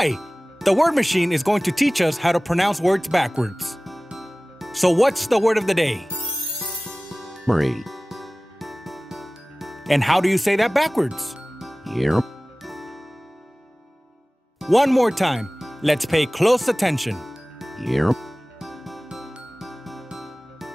Hi! The word machine is going to teach us how to pronounce words backwards. So what's the word of the day? Marie. And how do you say that backwards? Yep. One more time. Let's pay close attention. Yep.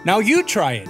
Now you try it.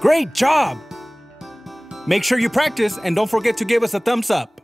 Great job! Make sure you practice and don't forget to give us a thumbs up.